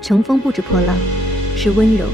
乘风不止破浪是温柔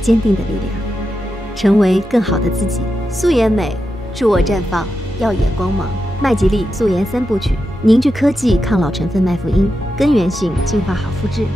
坚定的力量成为更好的自己素颜美助我绽放耀眼光芒。麦吉丽素颜三部曲凝聚科技抗老成分麦富因根源性净化好肤质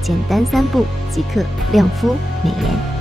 简单三步即可亮肤美颜。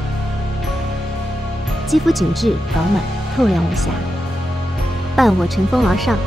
肌肤紧致饱满透亮无瑕伴我乘风而上。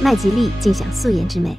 麦吉丽尽享素颜之美。